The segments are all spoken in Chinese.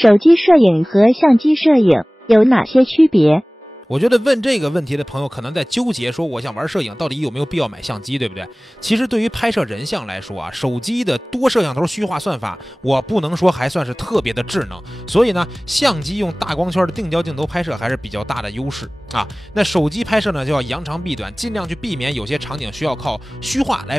手机摄影和相机摄影有哪些区别？我觉得问这个问题的朋友可能在纠结，说我想玩摄影，到底有没有必要买相机，对不对？其实对于拍摄人像来说啊，手机的多摄像头虚化算法，我不能说还算是特别的智能，所以呢，相机用大光圈的定焦镜头拍摄还是比较大的优势啊。那手机拍摄呢，就要扬长避短，尽量去避免有些场景需要靠虚化来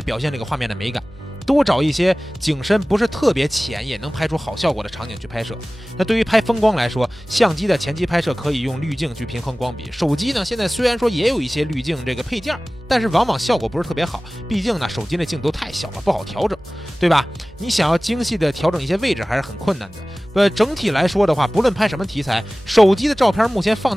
表现这个画面的美感。多找一些景深不是特别浅也能拍出好效果的场景去拍摄。那对于拍风光来说，相机的前期拍摄可以用滤镜去平衡光比。手机呢，现在虽然说也有一些滤镜这个配件，但是往往效果不是特别好。毕竟呢，手机的镜头太小了，不好调整，对吧？你想要精细的调整一些位置还是很困难的。呃，整体来说的话，不论拍什么题材，手机的照片目前放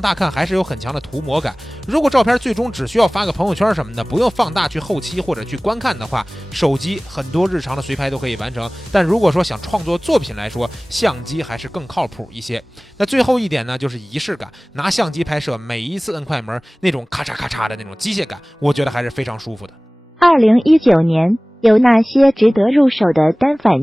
大看还是有很强的涂抹感。如果照片最终只需要发个朋友圈什么的，不用放大去后期或者去观看的话，手机很多日常的随拍都可以完成。但如果说想创作作品来说，相机还是更靠谱一些。那最后一点呢，就是仪式感。拿相机拍摄，每一次摁快门那种咔嚓咔嚓的那种机械感，我觉得还是非常舒服的。二零一九年有哪些值得入手的单反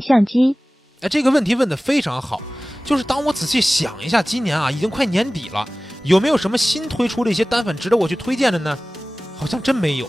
相机？哎，这个问题问得非常好。就是当我仔细想一下，今年啊已经快年底了，有没有什么新推出的一些单反值得我去推荐的呢？好像真没有。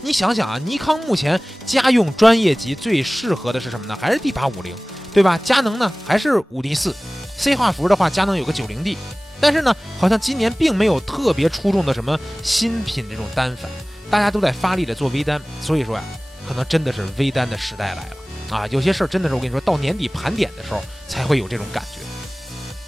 你想想啊，尼康目前家用专业级最适合的是什么呢？还是 D 八五零，对吧？佳能呢还是五 D 四？C 画幅的话，佳能有个九零 D。但是呢，好像今年并没有特别出众的什么新品这种单反，大家都在发力的做微单。所以说呀，可能真的是微单的时代来了。啊，有些事儿真的是我跟你说到年底盘点的时候才会有这种感觉。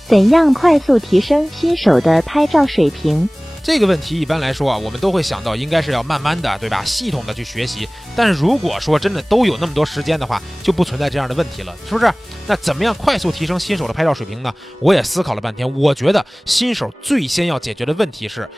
怎样快速提升新手的拍照水平？这个问题一般来说啊，我们都会想到应该是要慢慢的，对吧？系统的去学习。但是如果说真的都有那么多时间的话，就不存在这样的问题了，是不是？那怎么样快速提升新手的拍照水平呢？我也思考了半天，我觉得新手最先要解决的问题是，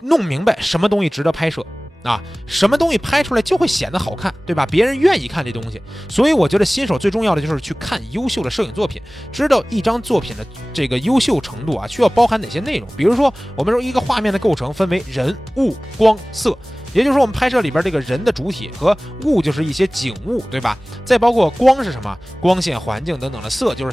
弄明白什么东西值得拍摄。啊，什么东西拍出来就会显得好看，对吧？别人愿意看这东西，所以我觉得新手最重要的就是去看优秀的摄影作品，知道一张作品的这个优秀程度啊，需要包含哪些内容。比如说，我们说一个画面的构成分为人物、光、色。也就是说，我们拍摄里边这个人的主体和物就是一些景物，对吧？再包括光是什么？光线、环境等等的色就是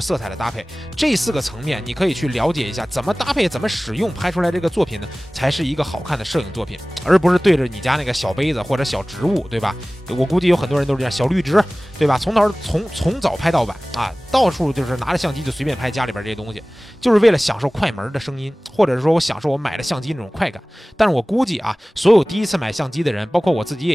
色彩的搭配。这四个层面，你可以去了解一下怎么搭配、怎么使用，拍出来这个作品呢，才是一个好看的摄影作品，而不是对着你家那个小杯子或者小植物，对吧？我估计有很多人都是这样，小绿植，对吧？从头从从早拍到晚啊，到处就是拿着相机就随便拍家里边这些东西，就是为了享受快门的声音，或者是说我享受我买了相机那种快感。但是我估计啊，所有第一次买相机。机的人，包括我自己也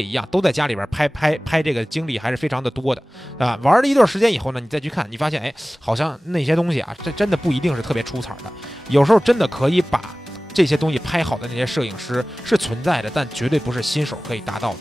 一样，都在家里边拍拍拍，这个经历还是非常的多的啊。玩了一段时间以后呢，你再去看，你发现，哎，好像那些东西啊，这真的不一定是特别出彩的。有时候真的可以把这些东西拍好的那些摄影师是存在的，但绝对不是新手可以达到的。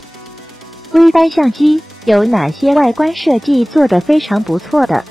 微单相机有哪些外观设计做得非常不错的？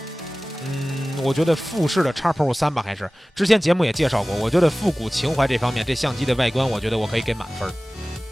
嗯，我觉得富士的 X Pro 三吧，还是之前节目也介绍过。我觉得复古情怀这方面，这相机的外观，我觉得我可以给满分。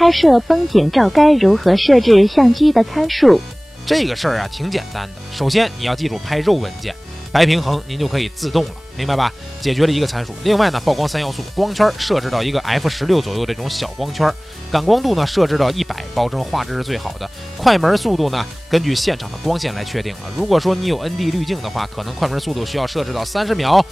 拍摄风景照该如何设置相机的参数？这个事儿啊挺简单的。首先你要记住拍肉文件，白平衡您就可以自动了，明白吧？解决了一个参数。另外呢，曝光三要素，光圈设置到一个 f 十六左右这种小光圈，感光度呢设置到一百，保证画质是最好的。快门速度呢，根据现场的光线来确定了。如果说你有 ND 滤镜的话，可能快门速度需要设置到三十秒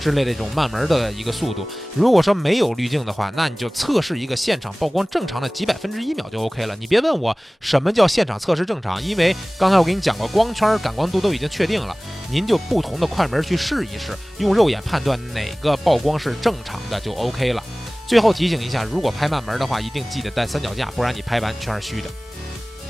之类的这种慢门的一个速度。如果说没有滤镜的话，那你就测试一个现场曝光正常的几百分之一秒就 OK 了。你别问我什么叫现场测试正常，因为刚才我给你讲过，光圈、感光度都已经确定了，您就不同的快门去试一试，用肉眼判断哪个曝光是正常的就 OK 了。最后提醒一下，如果拍慢门的话，一定记得带三脚架，不然你拍完全是虚的。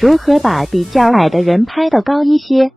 如何把比较矮的人拍得高一些？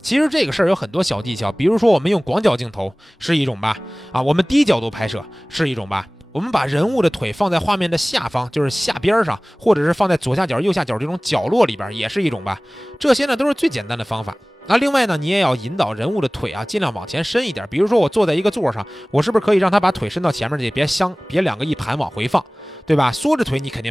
其实这个事儿有很多小技巧，比如说我们用广角镜头是一种吧，啊，我们低角度拍摄是一种吧，我们把人物的腿放在画面的下方，就是下边上，或者是放在左下角、右下角这种角落里边，也是一种吧。这些呢都是最简单的方法。那另外呢，你也要引导人物的腿啊，尽量往前伸一点。比如说我坐在一个座上，我是不是可以让他把腿伸到前面去，别相别两个一盘往回放，对吧？缩着腿你肯定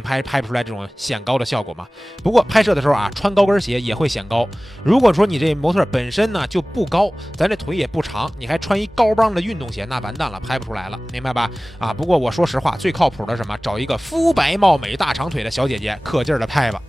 拍拍不出来这种显高的效果嘛。不过拍摄的时候啊，穿高跟鞋也会显高。如果说你这模特本身呢就不高，咱这腿也不长，你还穿一高帮的运动鞋，那完蛋了，拍不出来了，明白吧？啊，不过我说实话，最靠谱的什么？找一个肤白貌美、大长腿的小姐姐，可劲儿的拍吧。